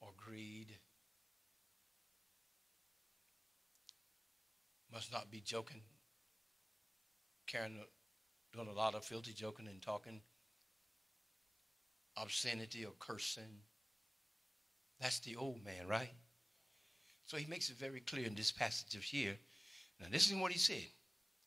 or greed. Must not be joking, carrying, uh, doing a lot of filthy joking and talking, obscenity or cursing. That's the old man, right? So he makes it very clear in this passage of here. Now, this is what he said.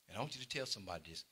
And I want you to tell somebody this.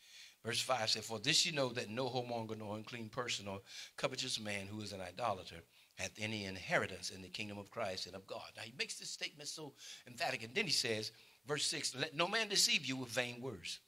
Verse 5 said, For this you know that no whoremonger, nor unclean person, or covetous man who is an idolater hath any inheritance in the kingdom of Christ and of God. Now he makes this statement so emphatic. And then he says, verse 6, Let no man deceive you with vain words.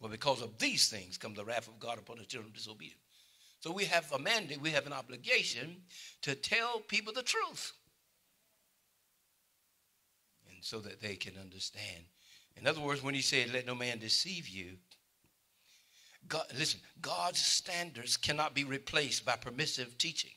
Well, because of these things come the wrath of God upon the children of disobedience. So we have a mandate, we have an obligation to tell people the truth. And so that they can understand in other words, when he said, let no man deceive you, God, listen, God's standards cannot be replaced by permissive teaching.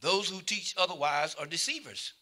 Those who teach otherwise are deceivers.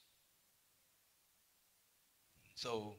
So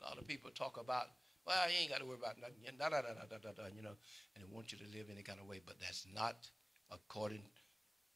a lot of people talk about, well, you ain't got to worry about nothing, da, da, da, da, da, da, you know, and they want you to live any kind of way, but that's not according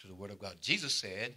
to the word of God. Jesus said,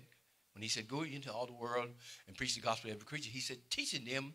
when he said, Go into all the world and preach the gospel to every creature, he said, teaching them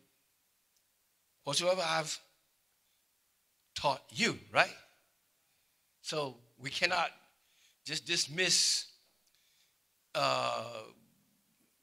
whatsoever I've taught you, right? So we cannot just dismiss uh,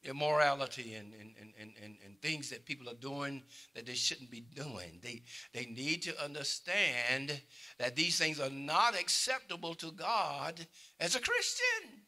immorality and, and, and, and, and things that people are doing that they shouldn't be doing. They, they need to understand that these things are not acceptable to God as a Christian.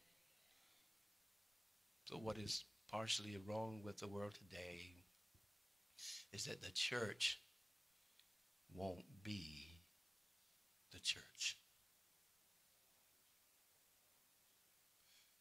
So, what is partially wrong with the world today is that the church won't be the church.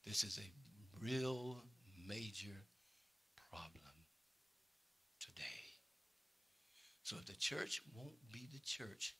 This is a real major problem today. So if the church won't be the church,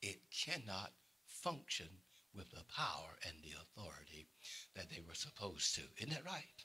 it cannot function with the power and the authority that they were supposed to. Isn't that right?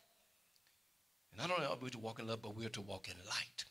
Not only are we to walk in love, but we're to walk in light.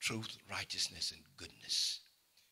Truth, righteousness, and goodness.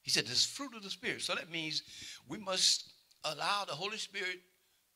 He said this fruit of the Spirit. So that means we must allow the Holy Spirit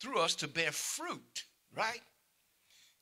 through us to bear fruit, right?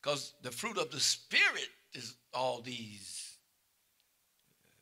Because the fruit of the Spirit is all these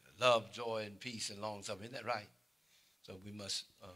uh, love, joy, and peace and long suffering. Isn't that right? So we must uh,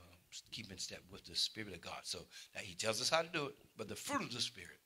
keep in step with the Spirit of God. So now He tells us how to do it, but the fruit of the Spirit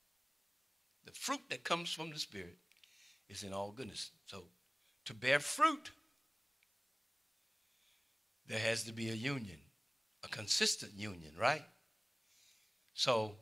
the fruit that comes from the Spirit is in all goodness. So to bear fruit, there has to be a union, a consistent union, right? So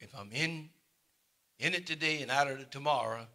if I'm in in it today and out of it tomorrow,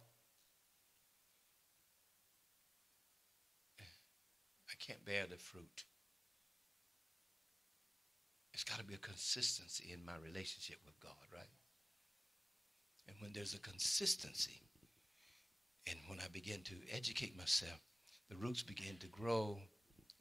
I can't bear the fruit. It's got to be a consistency in my relationship with God, right? And when there's a consistency, and when I begin to educate myself, the roots begin to grow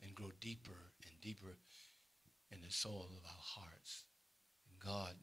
and grow deeper and deeper in the soil of our hearts. And God,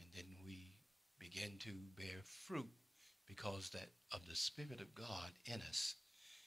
and then we begin to bear fruit because that of the Spirit of God in us.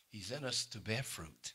He's in us to bear fruit.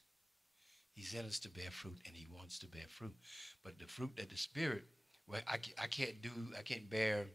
He's in us to bear fruit, and He wants to bear fruit. But the fruit that the Spirit, well, I, I can't do, I can't bear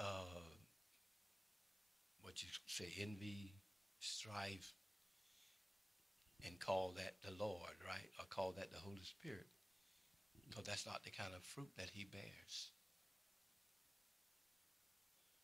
uh, what you say, envy, strife, and call that the Lord, right? Or call that the Holy Spirit. Because that's not the kind of fruit that He bears.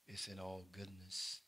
It's in all goodness,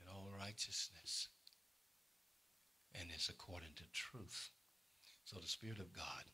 in all righteousness and it's according to truth. So the Spirit of God.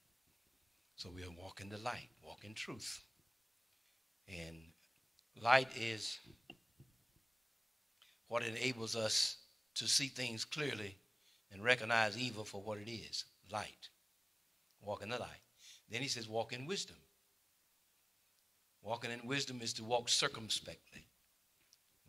So we are walking the light, walking truth. And light is what enables us to see things clearly and recognize evil for what it is light. Walk in the light. Then he says, walk in wisdom. Walking in wisdom is to walk circumspectly.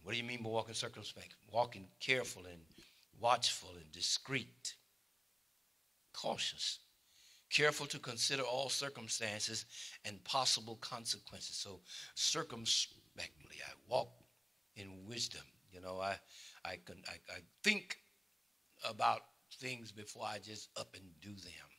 What do you mean by walking circumspect? Walking careful and watchful and discreet, cautious, careful to consider all circumstances and possible consequences. So circumspectly, I walk in wisdom. You know, I I can I, I think about things before I just up and do them.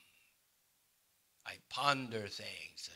I ponder things.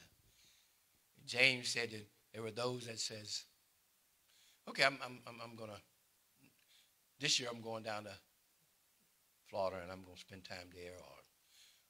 James said that there were those that says, okay, I'm, I'm, I'm going to, this year I'm going down to Florida and I'm going to spend time there or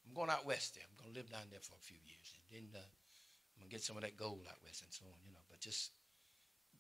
I'm going out west there. I'm going to live down there for a few years. And then uh, I'm going to get some of that gold out west and so on, you know. But just,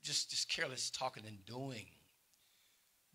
just, just careless talking and doing.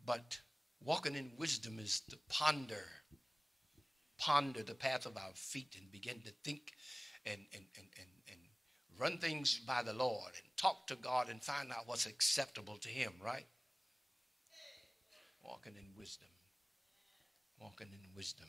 But walking in wisdom is to ponder, ponder the path of our feet and begin to think and, and, and, and, and run things by the Lord and talk to God and find out what's acceptable to Him, right? Walking in wisdom. Walking in wisdom.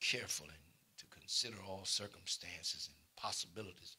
Careful and to consider all circumstances and possibilities.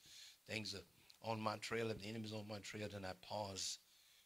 Things are on my trail. If the enemy's on my trail, then I pause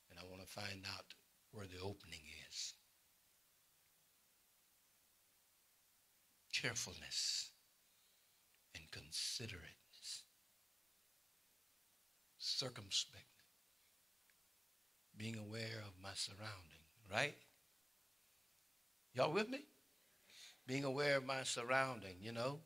and I want to find out where the opening is. Carefulness and considerate circumspect, being aware of my surrounding, right? Y'all with me? Being aware of my surrounding, you know.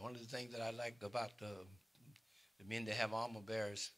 One of the things that I like about the, the men that have armor bearers,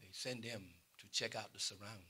they send them to check out the surrounding.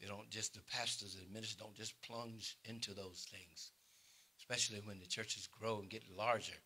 They don't just, the pastors and ministers don't just plunge into those things, especially when the churches grow and get larger.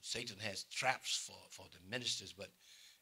Satan has traps for, for the ministers, but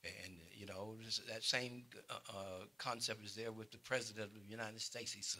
and you know that same uh, uh, concept is there with the president of the United States. He's,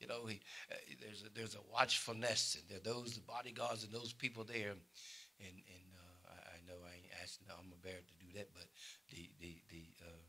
you know, he uh, there's a, there's a watchfulness, and there are those the bodyguards and those people there, and and uh, I, I, know I ain't asking I'm bear to do that, but the the the uh,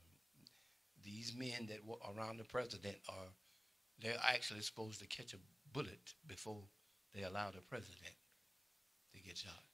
these men that were around the president are they're actually supposed to catch a bullet before they allow the president to get shot.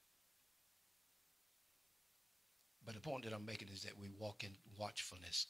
But the point that I'm making is that we walk in watchfulness,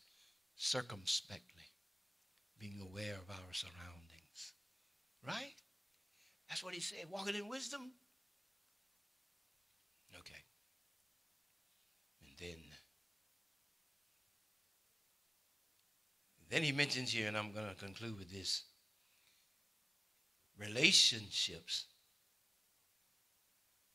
circumspectly, being aware of our surroundings. Right? That's what he said. Walking in wisdom. Okay. And then then he mentions here, and I'm going to conclude with this relationships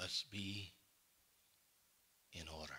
must be in order.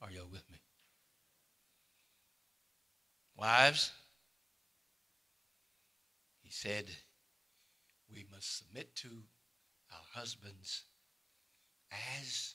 Are y'all with me? Wives, he said, we must submit to our husbands as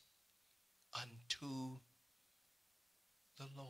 unto the Lord.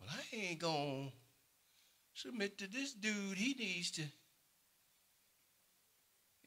Well, I ain't going to submit to this dude. He needs to,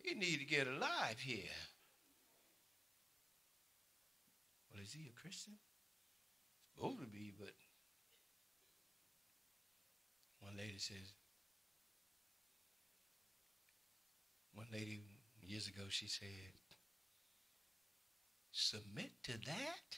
he need to get alive here. Well, is he a Christian? Supposed to be, but one lady says, one lady years ago, she said, submit to that?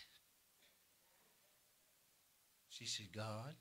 She said, God,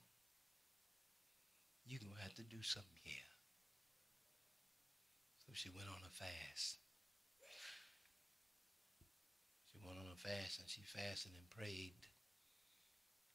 you're going to have to do something here. So she went on a fast. She went on a fast and she fasted and prayed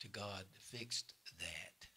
to God, fixed that.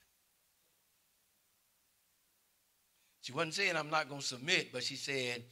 She wasn't saying, I'm not going to submit, but she said,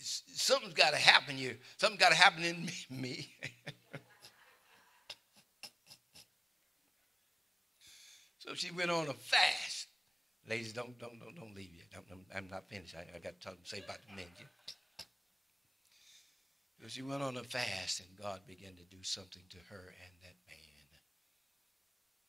something's got to happen here. Something's got to happen in me. So she went on a fast. Ladies, don't don't don't, don't leave yet. I'm, I'm not finished. I, I got to say about the men. So she went on a fast, and God began to do something to her and that man.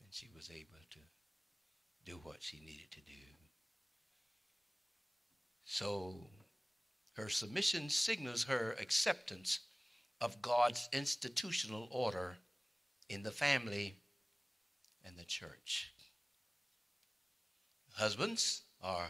And she was able to do what she needed to do. So her submission signals her acceptance of God's institutional order in the family and the church. Husbands are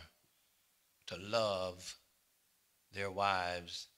to love their wives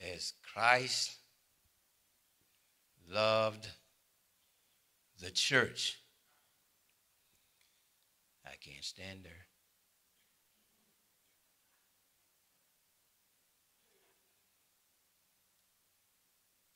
as Christ loved the church. I can't stand her.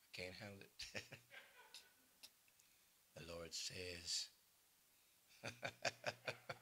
I can't handle it. the Lord says,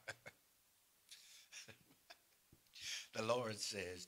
the Lord says,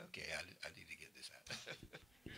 okay, I, I need to get this out.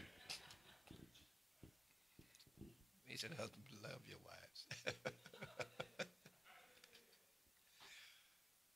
he said, husband, love your wives.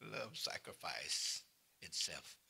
love sacrifice itself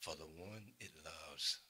for the one it loves.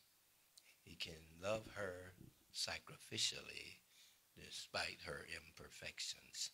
He can love her sacrificially despite her imperfections,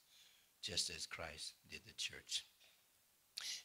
just as Christ did the church.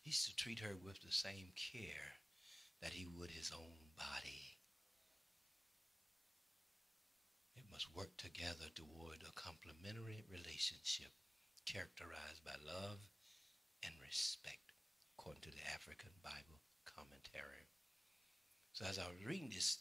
He's to treat her with the same care that he would his own body. It must work together toward a complementary relationship characterized by love and respect, according to the African Bible commentary. So as I was reading this,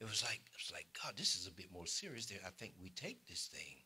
it was like it was like God, this is a bit more serious than I think we take this thing.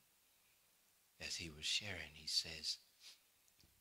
As he was sharing, he says,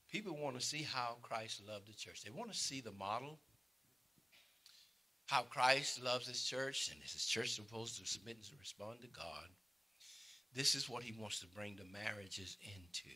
people want to see how Christ loved the church. They want to see the model, how Christ loves his church, and is his church supposed to submit and respond to God. This is what he wants to bring the marriages into.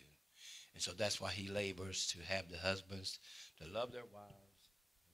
And so that's why he labors to have the husbands to love their wives,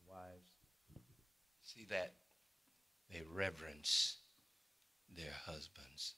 the wives see that they reverence their husbands.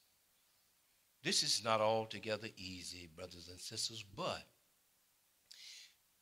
This is not altogether easy, brothers and sisters, but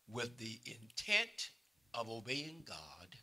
with the intent of obeying God,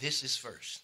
this is first.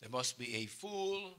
There must be a full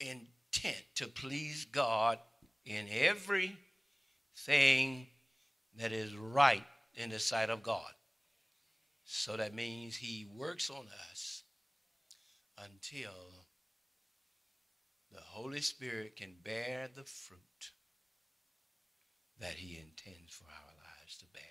intent to please God in everything that is right in the sight of God. So that means He works on us until the Holy Spirit can bear the fruit that He intends for our lives to bear.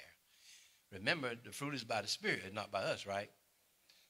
Remember, the fruit is by the Spirit, not by us, right?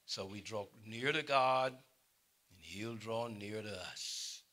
So we draw near to God, and He'll draw near to us.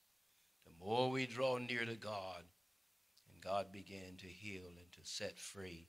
The more we draw near to God, and God begin to heal and to set free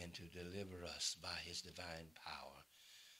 and to deliver us by His divine power.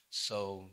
So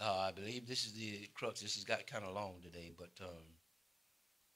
uh, I believe this is the crux. This has got kind of long today, but um,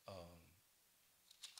um,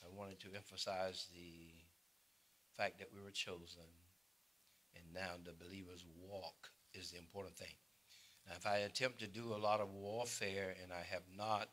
I wanted to emphasize the fact that we were chosen, and now the believer's walk is the important thing. Now, if I attempt to do a lot of warfare and I have not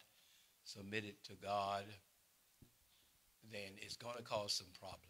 submitted to God, then it's going to cause some problems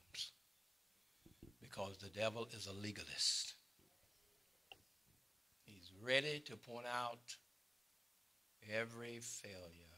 because the devil is a legalist. He's ready to point out every failure,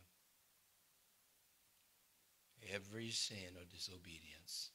every sin or disobedience.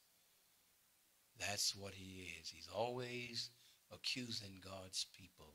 That's what he is. He's always accusing God's people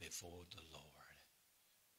before the Lord.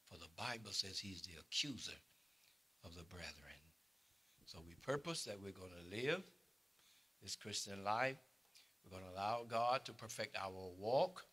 For the Bible says he's the accuser of the brethren. So we purpose that we're going to live this Christian life. We're going to allow God to perfect our walk,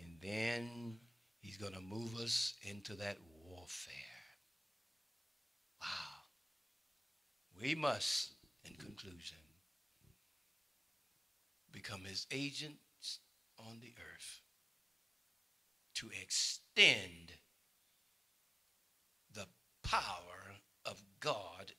and then He's going to move us into that warfare. Wow. We must, in conclusion, become His agents on the earth to extend the power of God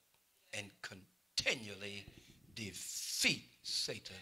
and continually defeat Satan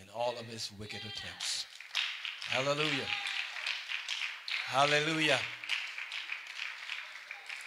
and all of his wicked attempts. Hallelujah. Hallelujah.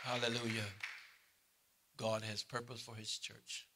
Hallelujah. God has purpose for his church.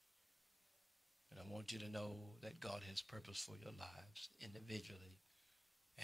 And I want you to know that God has purpose for your lives individually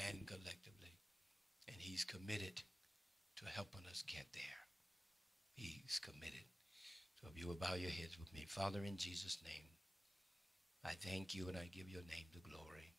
and collectively. And he's committed to helping us get there. He's committed. So if you will bow your heads with me. Father, in Jesus' name, I thank you and I give your name the glory.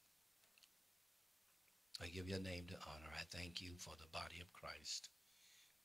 I give your name the honor. I thank you for the body of Christ.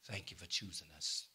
Thank you for choosing us.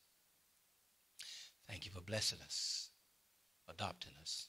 Thank you for blessing us, adopting us.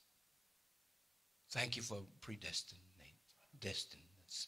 Thank you for predestining, destined us,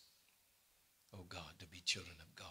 oh God, to be children of God.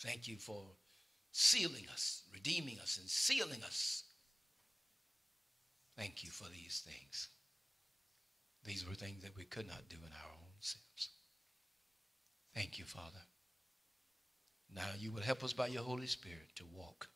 Thank you for sealing us, redeeming us, and sealing us. Thank you for these things. These were things that we could not do in our own selves. Thank you, Father. Now you will help us by your Holy Spirit to walk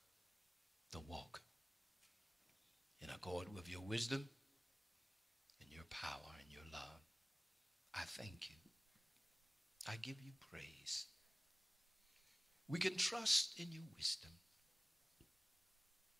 the walk in accord with your wisdom and your power and your love. I thank you. I give you praise. We can trust in your wisdom.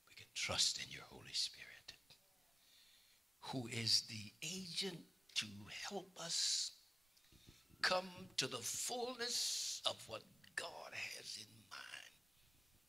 We can trust in your Holy Spirit, who is the agent to help us come to the fullness of what God has in mind.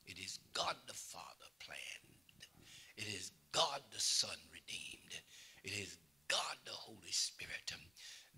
It is God the Father planned. It is God the Son redeemed. It is God the Holy Spirit um,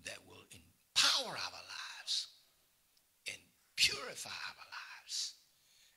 that will empower our lives and purify our lives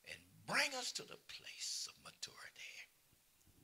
and bring us to the place of maturity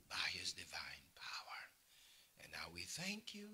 by his divine power. And now we thank you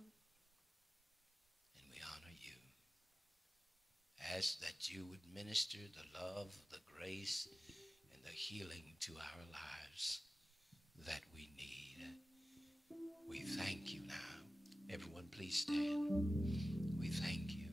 ask that you would minister the love, the grace, and the healing to our lives that we need. We thank you now. Everyone, please stand. We thank you.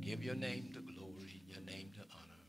Give your name the glory your name the honor.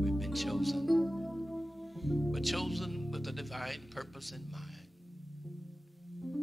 We've been chosen, but chosen with a divine purpose in mind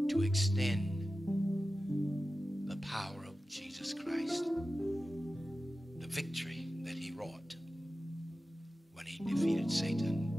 to extend power of Jesus Christ the victory that he wrought when he defeated Satan,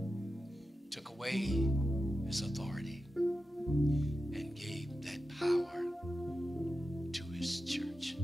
took away his authority, and gave that power to his church,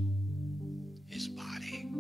his body.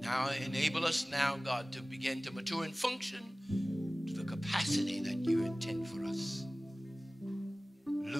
Now enable us now, God, to begin to mature and function to the capacity that you intend for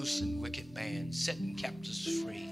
Loosen wicked man, setting captives free,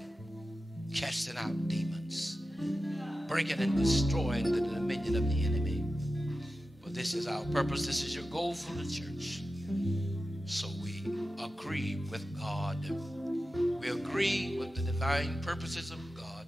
casting out demons breaking and destroying the dominion of the enemy. But this is our purpose. This is your goal for the church. So we agree with God. We agree with the divine purposes of God.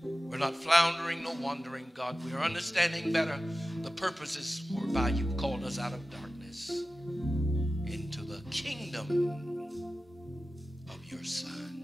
We're not floundering nor wandering, God. We are understanding better the purposes whereby you've called us out of darkness into the kingdom your Son.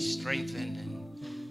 Strengthen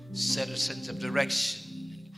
and set a sense of direction,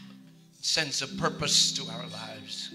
sense of purpose to our lives.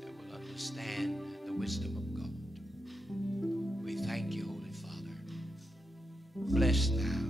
That will understand the wisdom of God. We thank you, Holy Father. Bless now